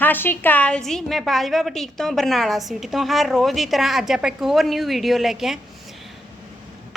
ਸਤਿ ਸ਼੍ਰੀ ਅਕਾਲ ਜੀ। ਮੈਂ ਬਾਜਵਾ ਬੁਟੀਕ ਤੋਂ ਬਰਨਾਲਾ ਸਿਟੀ ਤੋਂ ਹਰ ਰੋਜ਼ ਦੀ ਤਰ੍ਹਾਂ ਅੱਜ ਆਪਾਂ ਇੱਕ ਹੋਰ ਨਿਊ ਵੀਡੀਓ ਲੈ ਕੇ ਆਏ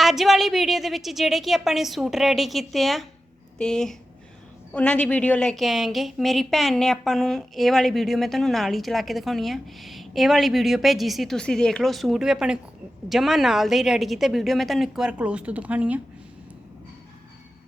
ਅੱਜ ਵਾਲੀ ਵੀਡੀਓ ਦੇ ਵਿੱਚ ਜਿਹੜੇ ਕਿ ਆਪਾਂ ਨੇ ਸੂਟ ਰੈਡੀ ਕੀਤੇ ਆ ਤੇ ਉਹਨਾਂ ਦੀ ਵੀਡੀਓ ਲੈ ਕੇ ਆਏਗੇ। ਮੇਰੀ ਭੈਣ ਨੇ ਆਪਾਂ ਨੂੰ ਇਹ ਵਾਲੀ ਵੀਡੀਓ ਮੈਂ ਤੁਹਾਨੂੰ ਨਾਲ ਹੀ ਚਲਾ ਕੇ ਦਿਖਾਉਣੀ ਆ। ਇਹ ਵਾਲੀ ਵੀਡੀਓ ਭੇਜੀ ਸੀ, ਤੁਸੀਂ ਦੇਖ ਲਓ, ਸੂਟ ਵੀ ਆਪਾਂ ਨੇ ਜਮਾ ਨਾਲ ਦੇ ਹੀ ਰੈਡੀ ਕੀਤੇ। ਵੀਡੀਓ ਮੈਂ ਤੁਹਾਨੂੰ ਇੱਕ ਵਾਰ ਕਲੋਜ਼ ਤੋਂ ਦਿਖਾਉਣੀ ਆ।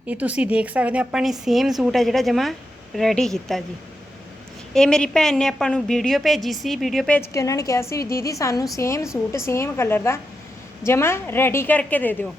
ਇਹ ਤੁਸੀਂ ਦੇਖ ਸਕਦੇ ਹੋ, ਆਪਾਂ ਨੇ ਸੇਮ ਸੂਟ ਆ ਜਿਹੜਾ ਜਮਾ ਰੈਡੀ ਕੀਤਾ ਜੀ। ਇਹ ਮੇਰੀ ਭੈਣ ਨੇ ਆਪਾਂ ਨੂੰ ਵੀਡੀਓ ਭੇਜੀ ਸੀ ਵੀਡੀਓ ਭੇਜ ਕੇ ਉਹਨਾਂ ਨੇ ਕਿਹਾ ਸੀ ਵੀ ਦੀਦੀ ਸਾਨੂੰ ਸੇਮ ਸੂਟ ਸੇਮ ਕਲਰ ਦਾ ਜਮਾ ਰੈਡੀ ਕਰਕੇ ਦੇ ਦਿਓ।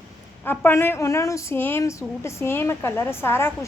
ਆਪਾਂ ਨੇ ਉਹਨਾਂ ਨੂੰ ਸੇਮ ਸੂਟ ਸੇਮ ਕਲਰ ਸਾਰਾ ਕੁਝ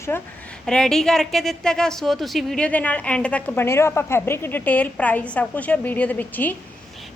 ਰੈਡੀ ਕਰਕੇ ਦਿੱਤਾਗਾ ਸੋ ਤੁਸੀਂ ਵੀਡੀਓ ਦੇ ਨਾਲ ਐਂਡ ਤੱਕ ਬਣੇ ਰਹੋ। ਆਪਾਂ ਫੈਬਰਿਕ ਡਿਟੇਲ ਪ੍ਰਾਈਸ ਸਭ ਕੁਝ ਵੀਡੀਓ ਦੇ ਵਿੱਚ ਹੀ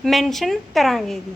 ਮੈਂਸ਼ਨ ਕਰਾਂਗੇ ਜੀ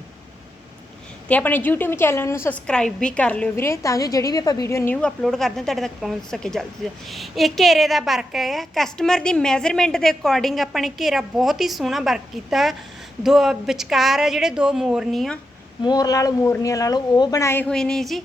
ਤੇ ਆਪਣੇ YouTube ਚੈਨਲ ਨੂੰ ਸਬਸਕ੍ਰਾਈਬ ਵੀ ਕਰ ਲਿਓ ਵੀਰੇ, ਤਾਂ ਜੋ ਜਿਹੜੀ ਵੀ ਆਪਾਂ ਵੀਡੀਓ ਨਿਊ ਅਪਲੋਡ ਕਰਦੇ ਹਾਂ, ਤੁਹਾਡੇ ਤੱਕ ਪਹੁੰਚ ਸਕੇ ਜਲਦੀ ਤੋਂ ਇਹ ਘੇਰੇ ਦਾ ਵਰਕ ਹੈ ਕਸਟਮਰ ਦੀ ਮੈਜ਼ਰਮੈਂਟ ਦੇ ਅਕੋਰਡਿੰਗ ਆਪਾਂ ਨੇ ਘੇਰਾ ਬਹੁਤ ਹੀ ਸੋਹਣਾ ਵਰਕ ਕੀਤਾ। ਦੋ ਵਿਚਕਾਰ ਹੈ ਜਿਹੜੇ ਦੋ ਮੋਰਨੀਆਂ ਮੋਰ ਲਾ ਲਓ, ਮੋਰਨੀਆਂ ਲਾ ਲਓ, ਉਹ ਬਣਾਏ ਹੋਏ ਨੇ ਜੀ।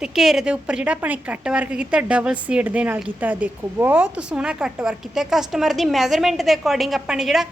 ਤੇ ਘੇਰੇ ਦੇ ਉੱਪਰ ਜਿਹੜਾ ਆਪਾਂ ਨੇ ਕੱਟ ਵਰਕ ਕੀਤਾ ਡਬਲ ਸ਼ੇਡ ਦੇ ਨਾਲ ਕੀਤਾ ਦੇਖੋ, ਬਹੁਤ ਸੋਹਣਾ ਕੱਟ ਵਰਕ ਕੀਤਾ। ਕਸਟਮਰ ਦੀ ਮੈਜ਼ਰਮੈਂਟ ਦੇ ਅਕੋਰਡਿੰਗ ਆਪਾਂ ਨੇ ਜਿਹੜਾ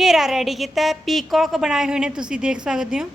ਘੇਰਾ ਰੈਡੀ ਕੀਤਾ ਪੀਕੌਕ ਬਣਾਏ ਹੋਏ ਨੇ, ਤੁਸੀਂ ਦੇਖ ਸਕਦੇ ਹੋ।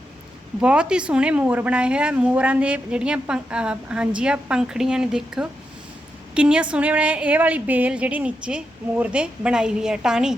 ਬਹੁਤ ਹੀ ਸੋਹਣੇ ਮੋਰ ਬਣਾਏ ਹੋਏ ਆ। ਮੋਰਾਂ ਦੇ ਜਿਹੜੀਆਂ ਪੰ- ਹਾਂਜੀ ਆ ਪੰਖੜੀਆਂ ਨੇ ਦੇਖੋ। ਕਿੰਨੀਆਂ ਸੋਹਣੇ ਬਣਾਏ ਇਹ ਵਾਲੀ ਬੇਲ ਜਿਹੜੀ ਨੀਚੇ ਮੋਰ ਦੇ ਬਣਾਈ ਹੋਈ ਹੈ ਟਾਣੀ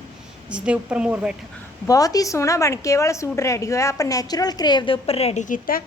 ਜਿਸ ਦੇ ਉੱਪਰ ਮੋਰ ਬੈਠਾ। ਬਹੁਤ ਹੀ ਸੋਹਣਾ ਬਣ ਕੇ ਇਹ ਵਾਲਾ ਸੂਟ ਰੈਡੀ ਹੋਇਆ। ਆਪਾਂ ਨੈਚੁਰਲ ਕਰੇਵ ਦੇ ਉੱਪਰ ਰੈਡੀ ਕੀਤਾ।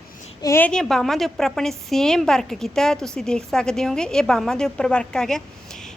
ਇਹ ਦੀਆਂ ਬਾਹਾਂ ਦੇ ਉੱਪਰ ਆਪਾਂ ਨੇ ਸੇਮ ਵਰਕ ਕੀਤਾ ਤੁਸੀਂ ਦੇਖ ਸਕਦੇ ਹੋਗੇ, ਇਹ ਬਾਹਾਂ ਦੇ ਉੱਪਰ ਵਰਕ ਆ ਗਿਆ।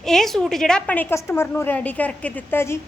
ਇਹ ਸੂਟ ਜਿਹੜਾ ਆਪਾਂ ਨੇ ਕਸਟਮਰ ਨੂੰ ਰੈਡੀ ਕਰਕੇ ਦਿੱਤਾ ਜੀ,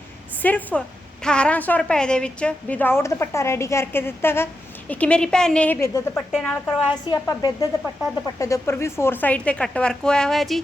ਸਿਰਫ 1800 ਰੁਪਏ ਦੇ ਵਿੱਚ ਵਿਦਆਊਟ ਦੁਪੱਟਾ ਰੈਡੀ ਕਰਕੇ ਦਿੱਤਾਗਾ ਇੱਕ ਮੇਰੀ ਭੈਣ ਨੇ ਇਹ ਬਿੱਦ ਦੁਪੱਟੇ ਨਾਲ ਕਰਵਾਇਆ ਸੀ, ਆਪਾਂ ਬਿੱਦ ਦੁਪੱਟਾ, ਦੁਪੱਟੇ ਦੇ ਉੱਪਰ ਵੀ ਫੋਰ ਸਾਈਡ ਤੇ ਕੱਟ ਵਰਕ ਹੋਇਆ ਹੋਇਆ ਜੀ।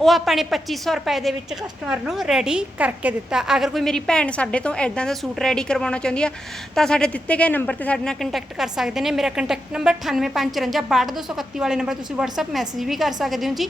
ਉਹ ਆਪਾਂ ਨੇ 2500 ਰੁਪਏ ਦੇ ਵਿੱਚ ਕਸਟਮਰ ਨੂੰ ਰੈਡੀ ਕਰਕੇ ਦਿੱਤਾ। ਅਗਰ ਕੋਈ ਮੇਰੀ ਭੈਣ ਸਾਡੇ ਤੋਂ ਐਦਾਂ ਦਾ ਸੂਟ ਰੈਡੀ ਕਰਵਾਉਣਾ ਚਾਹੁੰਦੀ ਆ, ਤਾਂ ਸਾਡੇ ਦਿੱਤੇ ਗਏ ਨੰਬਰ ਤੇ ਸਾਡੇ ਨਾਲ ਕੰਟੈਕਟ ਕਰ ਸਕਦੇ ਨੇ। ਮੇਰਾ ਕੰਟੈਕਟ ਨੰਬਰ 9854562231 ਵਾਲੇ ਨੰਬਰ ਤੁਸੀਂ WhatsApp ਮੈਸੇਜ ਵੀ ਕਰ ਸਕਦੇ ਹੋ ਜੀ।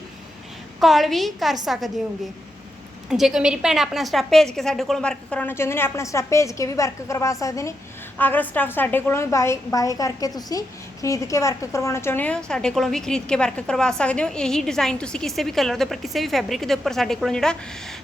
ਕਾਲ ਵੀ ਕਰ ਸਕਦੇ ਹੋਗੇ। ਜੇ ਕੋਈ ਮੇਰੀ ਭੈਣ ਆਪਣਾ ਸਟਾਫ ਭੇਜ ਕੇ ਸਾਡੇ ਕੋਲੋਂ ਵਰਕ ਕਰਾਉਣਾ ਚਾਹੁੰਦੇ ਨੇ, ਆਪਣਾ ਸਟਾਫ ਭੇਜ ਕੇ ਵੀ ਵਰਕ ਕਰਵਾ ਸਕਦੇ ਨੇ। ਅਗਰ ਸਟਾਫ ਸਾਡੇ ਕੋਲੋਂ ਵੀ ਬਾਏ ਬਾਏ ਕਰਕੇ ਤੁਸੀਂ ਖਰੀਦ ਕੇ ਵਰਕ ਕਰਵਾਉਣਾ ਚਾਹੁੰਦੇ ਹੋ, ਸਾਡੇ ਕੋਲੋਂ ਵੀ ਖਰੀਦ ਕੇ ਵਰਕ ਕਰਵਾ ਸਕਦੇ ਹੋ। ਇਹੀ ਡਿਜ਼ਾਈਨ ਤੁਸੀਂ ਕਿਸੇ ਵੀ ਕਲਰ ਦੇ ਉੱਪਰ, ਕਿਸੇ ਵੀ ਫੈਬਰਿਕ ਦੇ ਉੱਪਰ ਸਾਡੇ ਕੋਲੋਂ ਜਿਹੜਾ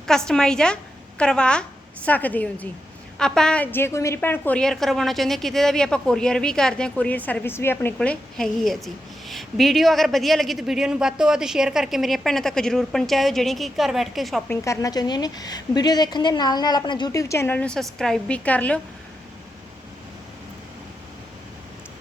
ਕਸਟਮਾਈਜ਼ ਆ, ਕਰਵਾ ਸਕਦੇ ਹੋ ਜੀ। ਆਪਾਂ ਜੇ ਕੋਈ ਮੇਰੀ ਭੈਣ ਕੋਰੀਅਰ ਕਰਵਾਉਣਾ ਚਾਹੁੰਦੀ ਹੈ ਕਿਤੇ ਦਾ ਵੀ ਆਪਾਂ ਕੋਰੀਅਰ ਵੀ ਕਰਦੇ ਹਾਂ ਕੋਰੀਅਰ ਸਰਵਿਸ ਵੀ ਆਪਣੇ ਕੋਲੇ ਹੈਗੀ ਹੈ ਜੀ। ਵੀਡੀਓ ਅਗਰ ਵਧੀਆ ਲੱਗੀ ਤਾਂ ਵੀਡੀਓ ਨੂੰ ਵੱਧ ਤੋਂ ਵੱਧ ਸ਼ੇਅਰ ਕਰਕੇ ਮੇਰੀਆਂ ਭੈਣਾਂ ਤੱਕ ਜਰੂਰ ਪਹੁੰਚਾਇਓ, ਜਿਹੜੀਆਂ ਕਿ ਘਰ ਬੈਠ ਕੇ ਸ਼ਾਪਿੰਗ ਕਰਨਾ ਚਾਹੁੰਦੀਆਂ ਨੇ। ਵੀਡੀਓ ਦੇਖਣ ਦੇ ਨਾਲ ਨਾਲ ਆਪਣਾ YouTube ਚੈਨਲ ਨੂੰ ਸਬਸਕ੍ਰਾਈਬ ਵੀ ਕਰ ਲਿਓ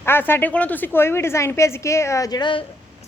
ਆ ਸਾਡੇ ਕੋਲੋਂ ਤੁਸੀਂ ਕੋਈ ਵੀ ਡਿਜ਼ਾਈਨ ਭੇਜ ਕੇ ਜਿਹੜਾ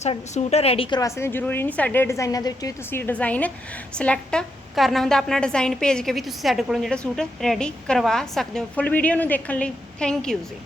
ਸਾ- ਸੂਟ ਰੈਡੀ ਕਰਵਾ ਸਕਦੇ ਹੋ, ਜ਼ਰੂਰੀ ਨਹੀਂ ਸਾਡੇ ਡਿਜ਼ਾਈਨਾਂ ਦੇ ਵਿੱਚ ਵੀ ਤੁਸੀਂ ਡਿਜ਼ਾਈਨ ਸਿਲੈਕਟ ਕਰਨਾ ਹੁੰਦਾ, ਆਪਣਾ ਡਿਜ਼ਾਈਨ ਭੇਜ ਕੇ ਵੀ ਤੁਸੀਂ ਸਾਡੇ ਕੋਲੋਂ ਜਿਹੜਾ ਸੂਟ ਰੈਡੀ ਕਰਵਾ ਸਕਦੇ ਹੋ। ਫੁੱਲ ਵੀਡੀਓ ਨੂੰ ਦੇਖਣ ਲਈ ਥੈਂਕ ਯੂ ਜੀ।